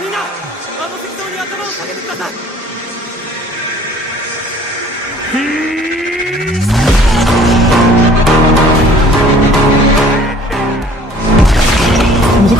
みんなあの適当に頭を下げてください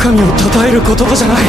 最上を称える言葉じゃない。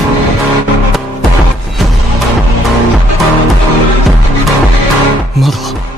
まだ。